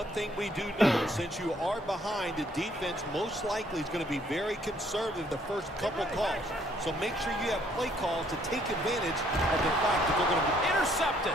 One thing we do know, since you are behind, the defense most likely is going to be very conservative the first couple calls. So make sure you have play calls to take advantage of the fact that they're going to be intercepted.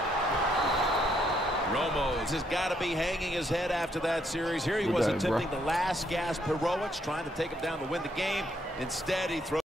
Romo's has got to be hanging his head after that series. Here he was attempting the last gasp heroics, trying to take him down to win the game. Instead, he throws.